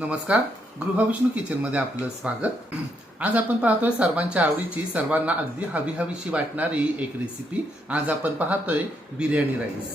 नमस्कार. गृहविष्णू किचनमध्ये आपलं स्वागत. आज आपण पाहतोय सर्वांच्या आवडीची सर्वांना अगदी हवी हवीशी वाटणारी एक रेसिपी आज आपण पाहतोय बिर्याणी राईस.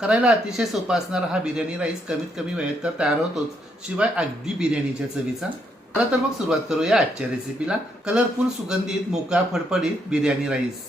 करायला अतिशय सोपा असणारा हा बिर्याणी राईस कमीत कमी वेळेत तर तयार होतोच शिवाय अगदी बिर्याणीच्या चवीचा. चला तर मग सुरुवात करूया आजच्या रेसिपीला कलरफुल सुगंधित मोकळा फडफडीत बिर्याणी राईस.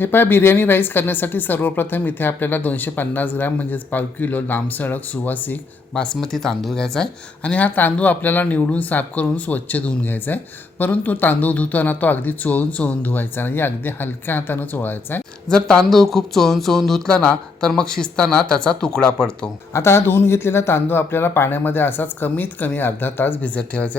हे पहा बिर्याणी राईस करण्यासाठी सर्वप्रथम इथे आपल्याला दोनशे पन्नास ग्रॅम म्हणजेच पाव किलो लांबसडक सुवासिक बासमती तांदूळ घ्यायचा आहे. आणि हा तांदूळ आपल्याला निवडून साफ करून स्वच्छ धुवून घ्यायचा आहे. परंतु तांदूळ धुताना तो अगदी चोळून चोळून धुवायचा नाही. अगदी हलक्या हातानं चोळायचा आहे. जर तांदूळ खूप चोळून चोळून धुतला ना तर मग शिजताना त्याचा तुकडा पडतो. आता हा धुवून घेतलेला तांदूळ आपल्याला पाण्यामध्ये असाच कमीत कमी अर्धा तास भिजत ठेवायचा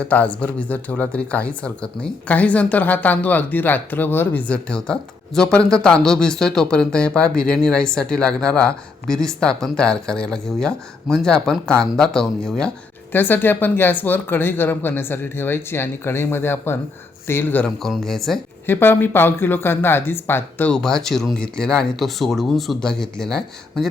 आहे. तासभर भिजत ठेवला तरी काहीच हरकत नाही. काही जण तर हा तांदूळ अगदी रात्रभर भिजत ठेवतात. जोपर्यंत तांदूळ भिजतोय तोपर्यंत हे पहा बिर्याणी राईससाठी लागणारा बिरिस्ता आपण तयार करायला घेऊया. म्हणजे आपण कांदा तळून घेऊया. त्यासाठी आपण गॅसवर कढई गरम करण्यासाठी ठेवायची आणि कढईमध्ये आपण तेल गरम करून घ्यायचं आहे हे पहा मी पाव किलो कांदा आधीच पातळ उभा चिरून घेतलेला आणि तो सोडवून सुद्धा घेतलेला आहे. म्हणजे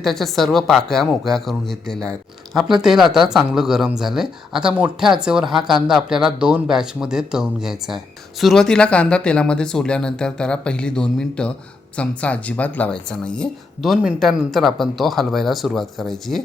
त्याच्या सर्व पाकळ्या मोकळ्या करून घेतलेल्या आहेत. आपलं तेल आता चांगलं गरम झालं आहे आता मोठ्या आचेवर हा कांदा आपल्याला दोन बॅचमध्ये तळून घ्यायचा आहे. सुरुवातीला कांदा तेलामध्ये सोडल्यानंतर त्याला पहिली दोन मिनटं चमचा अजिबात लावायचा नाही आहे दोन मिनटानंतर आपण तो हलवायला सुरुवात करायची. आहे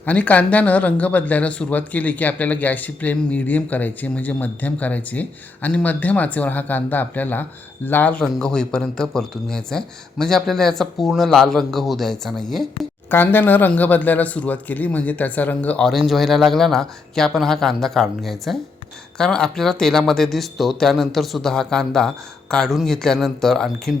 आणि कांद्यानं रंग बदलायला सुरुवात केली की आपल्याला गॅसची फ्लेम मीडियम करायची म्हणजे मध्यम करायची. आहे आणि मध्यम आचेवर हा कांदा आपल्याला लाल रंग होईपर्यंत परतून घ्यायचा आहे म्हणजे आपल्याला याचा पूर्ण लाल रंग होऊ द्यायचा नाही आहे कांद्यानं रंग बदलायला सुरुवात केली म्हणजे त्याचा रंग ऑरेंज व्हायला लागला ना की आपण हा कांदा काढून घ्यायचा आहे कारण आपल्याला तेलामध्ये दिसतो त्यानंतर सुद्धा हा कांदा काढून घेतल्यानंतर आणखीन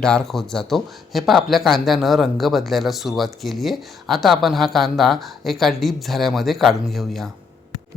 डार्क होत जातो. हे पहा आपल्या कांद्यानं रंग बदलायला सुरुवात केली आहे. आता आपण हा कांदा एका डीप झाऱ्यामध्ये काढून घेऊया.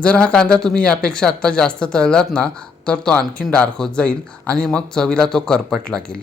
जर हा कांदा तुम्ही यापेक्षा आत्ता जास्त तळलात ना तर तो आणखीन डार्क होत जाईल आणि मग चवीला तो करपट लागेल.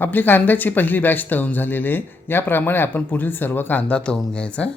आपली कांद्याची पहिली बॅच तळून झालेली आहे. याप्रमाणे आपण पुढील सर्व कांदा तळून घ्यायचा आहे.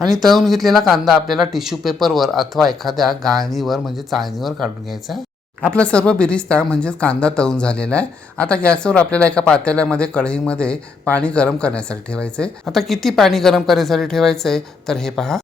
आणि तळून घेतलेला कांदा आपल्याला टिश्यू पेपरवर अथवा एखाद्या गाळणीवर म्हणजे चाळणीवर काढून घ्यायचा आहे. आपला सर्व बिरिस्ता म्हणजेच कांदा तळून झालेला आहे. आता गॅसवर आपल्याला एका पातेल्यामध्ये कढईमध्ये पाणी गरम करण्यासाठी ठेवायचं आहे आता किती पाणी गरम करण्यासाठी ठेवायचं आहे तर हे पहा.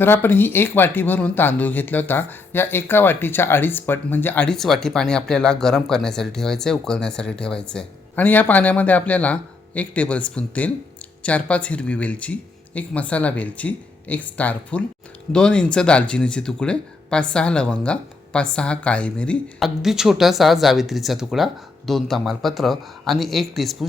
तर आपण ही एक वाटी भरून तांदूळ घेतला होता. या एका वाटीच्या अडीच पट म्हणजे अडीच वाटी पाणी आपल्याला गरम करण्यासाठी ठेवायचं आहे उकळण्यासाठी ठेवायचं आहे आणि या पाण्यामध्ये आपल्याला एक टेबलस्पून तेल चार पाच हिरवी वेलची एक मसाला वेलची एक स्टारफूल दोन इंच दालचिनीचे तुकडे पाच सहा लवंगा पाच सहा काळी मिरी अगदी छोटासा जावित्रीचा तुकडा दोन तमालपत्र आणि एक टीस्पून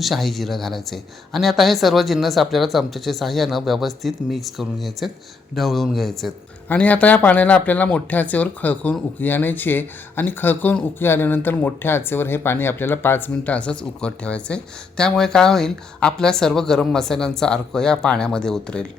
शाही जिरं घालायचे. आणि आता हे सर्व जिन्नस आपल्याला चमच्याच्या साह्यानं व्यवस्थित मिक्स करून घ्यायचे ढवळून घ्यायचे आणि आता या पाण्याला आपल्याला मोठ्या आचेवर खळखून उकळी आणायची आहे. आणि खळखून उकळी आल्यानंतर मोठ्या आचेवर हे पाणी आपल्याला पाच मिनटं असंच उकळत ठेवायचं आहे त्यामुळे काय होईल? आपल्या सर्व गरम मसाल्यांचा अर्क या पाण्यामध्ये उतरेल.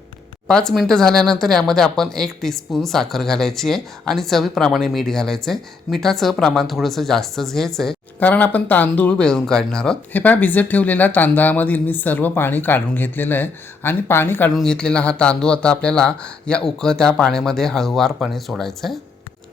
पाच मिनटं झाल्यानंतर यामध्ये आपण एक टीस्पून साखर घालायची आहे आणि चवीप्रमाणे मीठ घालायचं आहे. मिठाचं प्रमाण थोडंसं जास्तच घ्यायचं आहे. कारण आपण तांदूळ वेळून काढणार आहोत. हे पहा भिजत ठेवलेल्या तांदळामधील मी सर्व पाणी काढून घेतलेलं आहे. आणि पाणी काढून घेतलेला हा तांदूळ आता आपल्याला या उकळत्या पाण्यामध्ये हळुवारपणे सोडायचा आहे.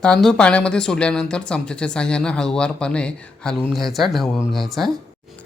तांदूळ पाण्यामध्ये सोडल्यानंतर चमच्याच्या साह्यानं हळुवारपणे हलवून घ्यायचा ढवळून घ्यायचा आहे.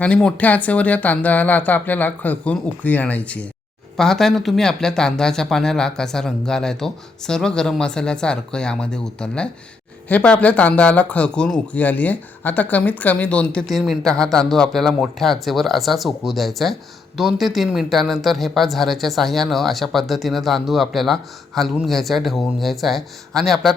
आणि मोठ्या आचेवर या तांदळाला आता आपल्याला खळकून उकळी आणायची आहे. पाहताय ना तुम्ही आपल्या तांदळाच्या पाण्याला कसा रंग आला आहे तो? सर्व गरम मसाल्याचा अर्क यामध्ये उतरला आहे हे पाय आपल्या तांदळाला खळकून उकळी आली आहे. आता कमीत कमी दोन ते तीन मिनटं हा तांदूळ आपल्याला मोठ्या आचेवर असाच उकळू द्यायचा आहे. दोन ते तीन मिनटानंतर हे पाय झाऱ्याच्या साह्यानं अशा पद्धतीनं तांदूळ आपल्याला हलवून घ्यायचा आहे ढवळून घ्यायचा आहे. आणि आपला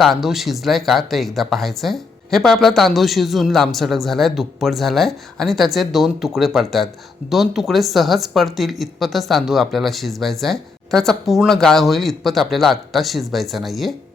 तांदूळ शिजला आहे का ते एकदा पाहायचं आहे हे पण आपला तांदूळ शिजून लांबसडक झाला आहे दुप्पट झाला आहे आणि त्याचे दोन तुकडे पडतात. दोन तुकडे सहज पडतील इतपतच तांदूळ आपल्याला शिजवायचा आहे. त्याचा पूर्ण गाळ होईल इतपत आपल्याला आत्ता शिजवायचा नाही आहे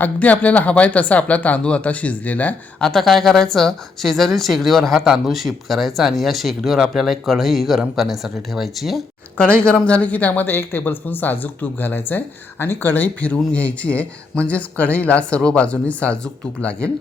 अगदी आपल्याला हवा आहे तसा आपला तांदूळ आता शिजलेला आहे. आता काय करायचं? शेजारील शेगडीवर हा तांदूळ शिफ्ट करायचा आणि या शेगडीवर आपल्याला एक कढई गरम करण्यासाठी ठेवायची आहे. कढई गरम झाली की त्यामध्ये एक टेबलस्पून साजूक तूप घालायचं आहे आणि कढई फिरवून घ्यायची आहे. म्हणजेच कढईला सर्व बाजूनी साजूक तूप लागेल.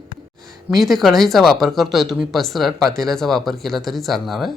मी इथे कढईचा वापर करतो आहे तुम्ही पसरट पातेल्याचा वापर केला तरी चालणार आहे.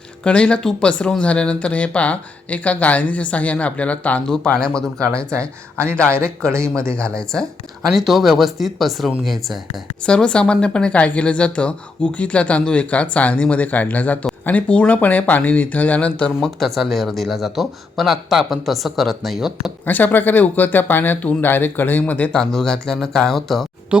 कढईला तूप पसरवून झाल्यानंतर हे पहा एका गाळणीच्या साह्याने आपल्याला तांदूळ पाण्यामधून काढायचा आहे आणि डायरेक्ट कढईमध्ये घालायचा आहे आणि तो व्यवस्थित पसरवून घ्यायचा आहे. सर्वसामान्यपणे काय केलं जातं उकीतला तांदूळ एका चाळणीमध्ये काढला जातो आणि पूर्णपणे पाणी निथळल्यानंतर मग त्याचा लेअर दिला जातो. पण आत्ता आपण तसं करत नाही आहोत. अशा प्रकारे उकळत्या पाण्यातून डायरेक्ट कढईमध्ये तांदूळ घातल्यानं काय होतं तो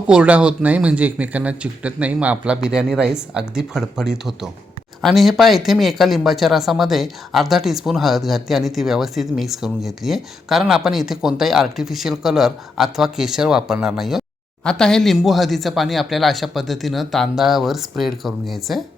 कोरडा होत नाही म्हणजे एकमेकांना चिकटत नाही. मग आपला बिर्याणी राईस अगदी फडफडीत होतो. आणि हे पहा इथे मी एका लिंबाच्या रसामध्ये अर्धा टीस्पून हळद घातली आणि ती व्यवस्थित मिक्स करून घेतली आहे. कारण आपण इथे कोणताही आर्टिफिशियल कलर अथवा केशर वापरणार नाही आहोत. आता हे लिंबू हळदीचं पाणी आपल्याला अशा पद्धतीनं तांदळावर स्प्रेड करून घ्यायचं आहे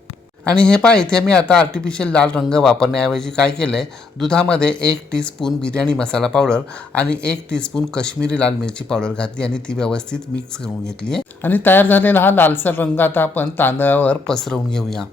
आणि हे पहा इथे मी आता आर्टिफिशियल लाल रंग वापरण्याऐवजी काय केलं आहे दुधामध्ये एक टीस्पून बिर्याणी मसाला पावडर आणि एक टीस्पून काश्मीरी लाल मिरची पावडर घातली आणि ती व्यवस्थित मिक्स करून घेतली आहे. आणि तयार झालेला हा लालसर रंग आता आपण तांदळावर पसरवून घेऊया.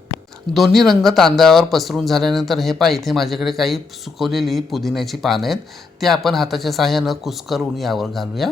दोन्ही रंग तांदळावर पसरून झाल्यानंतर हे पहा इथे माझ्याकडे काही सुकवलेली पुदिन्याची पानं आहेत. ते आपण हाताच्या सहाय्यानं कुस्करून यावर घालूया.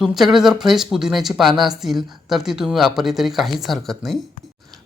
तुमच्याकडे जर फ्रेश पुदिन्याची पानं असतील तर ती तुम्ही वापरली तरी काहीच हरकत नाही.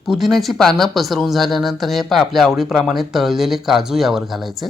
पुदिन्याची पानं पसरवून झाल्यानंतर हे पा आपल्या आवडीप्रमाणे तळलेले काजू यावर घालायचे.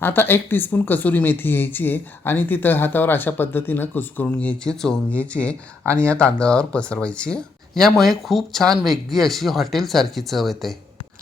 आता एक टीस्पून कसुरी मेथी घ्यायची आहे आणि ती तळ हातावर अशा पद्धतीनं कुस्करून घ्यायची आहे चोळून घ्यायची आहे आणि या तांदळावर पसरवायची आहे. यामुळे खूप छान वेगळी अशी हॉटेलसारखी चव येते.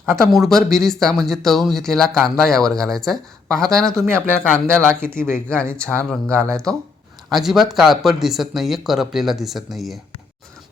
आता मुठभर बिरिस्ता म्हणजे तळून घेतलेला कांदा यावर घालायचा आहे. पाहताय ना तुम्ही आपल्या कांद्याला किती वेगळा आणि छान रंग आला आहे तो. अजिबात काळपट दिसत नाही आहे करपलेला दिसत नाही आहे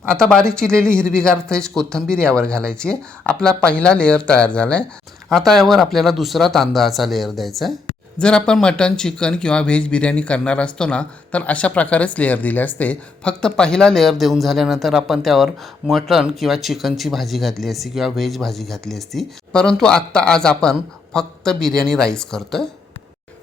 आता बारीक चिरलेली हिरवीगार थैस कोथिंबीर यावर घालायची आहे. आपला पहिला लेअर तयार झाला आहे आता यावर आपल्याला दुसरा तांदळाचा लेअर द्यायचा आहे. जर आपण मटन चिकन किंवा व्हेज बिर्याणी करणार असतो ना तर अशा प्रकारेच लेअर दिले असते. फक्त पहिला लेअर देऊन झाल्यानंतर आपण त्यावर मटण किंवा चिकनची भाजी घातली असती किंवा व्हेज भाजी घातली असती. परंतु आत्ता आज आपण फक्त बिर्याणी राईस करतो आहे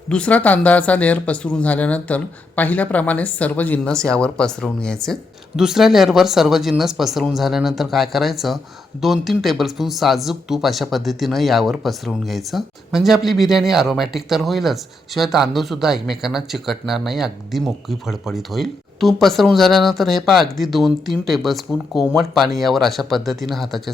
दुसरा तांदळाचा लेअर पसरून झाल्यानंतर पहिल्याप्रमाणे सर्व जिन्नस यावर पसरवून घ्यायचे दुसऱ्या लेअरवर सर्व जिन्नस पसरवून झाल्यानंतर काय करायचं? दोन तीन टेबलस्पून साजूक तूप अशा पद्धतीनं यावर पसरवून घ्यायचं. म्हणजे आपली बिर्याणी अरोमॅटिक तर होईलच शिवाय तांदूळसुद्धा एकमेकांना चिकटणार नाही अगदी मोकळी फडफडीत होईल. तूप पसरवून झाल्यानंतर हे पहा अगदी दोन तीन टेबलस्पून कोमट पाणी यावर अशा पद्धतीनं हाताच्या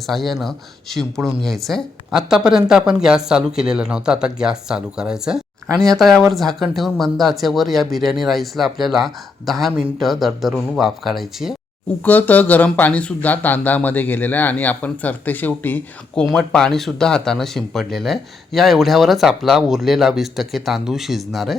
साह्यानं शिंपडून घ्यायचं आहे आत्तापर्यंत आपण गॅस चालू केलेला नव्हता आता गॅस चालू करायचा आहे आणि आता यावर झाकण ठेवून मंद आचेवर या बिर्याणी राईसला आपल्याला दहा मिनटं दरदरून वाफ काढायची आहे. उकळतं गरम पाणीसुद्धा तांदळामध्ये गेलेलं आहे आणि आपण सरतेशेवटी कोमट पाणीसुद्धा हातानं शिंपडलेलं आहे. या एवढ्यावरच आपला उरलेला वीस टक्के तांदूळ शिजणार आहे.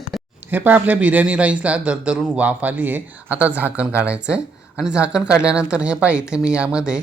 हे पण आपल्या बिर्याणी राईसला दरदरून वाफ आली आहे. आता झाकण काढायचं आहे. आणि झाकण काढल्यानंतर हे पहा इथे मी यामध्ये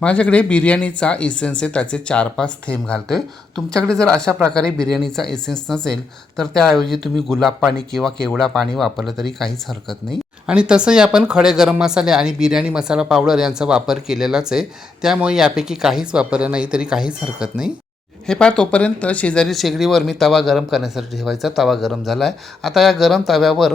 माझ्याकडे बिर्याणीचा एसेन्स आहे त्याचे चार पाच थेंब घालतोय. तुमच्याकडे जर अशा प्रकारे बिर्याणीचा एसेन्स नसेल तर त्याऐवजी तुम्ही गुलाब पाणी किंवा केवडा पाणी वापरलं तरी काहीच हरकत नाही. आणि तसंही आपण खडे गरम मसाले आणि बिर्याणी मसाला पावडर यांचा वापर केलेलाच आहे. त्यामुळे यापैकी काहीच वापरलं नाही तरी काहीच हरकत नाही. हे पहा तोपर्यंत शेजारी शेगडीवर मी तवा गरम करण्यासाठी ठेवायचा. तवा गरम झाला आहे आता या गरम तव्यावर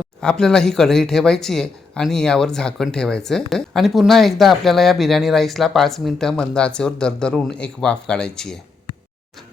आपल्याला ही कढई ठेवायची आहे आणि यावर झाकण ठेवायचं आहे. आणि पुन्हा एकदा आपल्याला या बिर्याणी राईसला पाच मिनटं मंद आचेवर दरदरून एक वाफ काढायची आहे.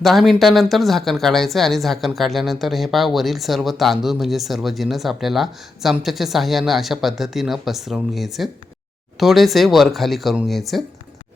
दहा मिनटानंतर झाकण काढायचं आहे आणि झाकण काढल्यानंतर हे पहा वरील सर्व तांदूळ म्हणजे सर्व जिन्नस आपल्याला चमच्याच्या साह्यानं अशा पद्धतीनं पसरवून घ्यायचे थोडेसे वर खाली करून घ्यायचे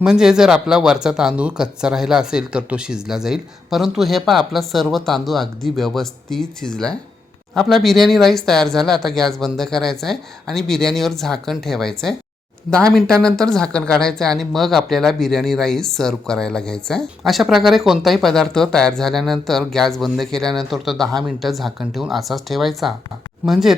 म्हणजे जर आपला वरचा तांदूळ कच्चा राहिला असेल तर तो शिजला जाईल. परंतु हे पहा आपला सर्व तांदूळ अगदी व्यवस्थित शिजला आहे आपला बिर्याणी राईस तयार झाला आता गॅस बंद करायचा आहे आणि बिर्याणीवर झाकण ठेवायचं आहे दहा मिनिटानंतर झाकण काढायचं आहे आणि मग आपल्याला बिर्याणी राईस सर्व करायला घ्यायचा आहे अशा प्रकारे कोणताही पदार्थ तयार झाल्यानंतर गॅस बंद केल्यानंतर तो दहा मिनटं झाकण ठेवून असाच ठेवायचा. म्हणजे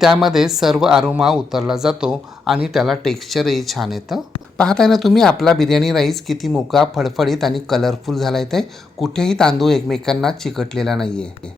त्यामध्ये सर्व आरोमा उतरला जातो आणि त्याला टेक्स्चरही छान येतं. पाहताय ना तुम्ही आपला बिर्याणी राईस किती मोका फडफडीत आणि कलरफुल झाला आहे कुठेही तांदूळ एकमेकांना चिकटलेला नाही आहे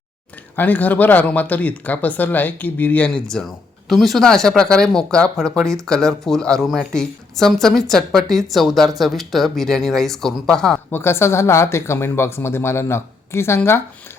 आणि घरभर आरोमा तर इतका पसरला आहे की बिर्याणीच जणू. तुम्ही सुद्धा अशा प्रकारे मोका फडफडीत कलरफुल अरोमॅटिक चमचमीत चटपटीत चवदार चविष्ट बिर्याणी राईस करून पहा. व कसा झाला ते कमेंट बॉक्समध्ये मला नक्की सांगा.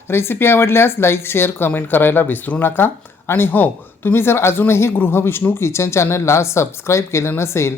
रेसिपी आवडल्यास लाईक शेअर कमेंट करायला विसरू नका. आणि हो तुम्ही जर अजूनही गृहविष्णू किचन चॅनलला सबस्क्राईब केलं नसेल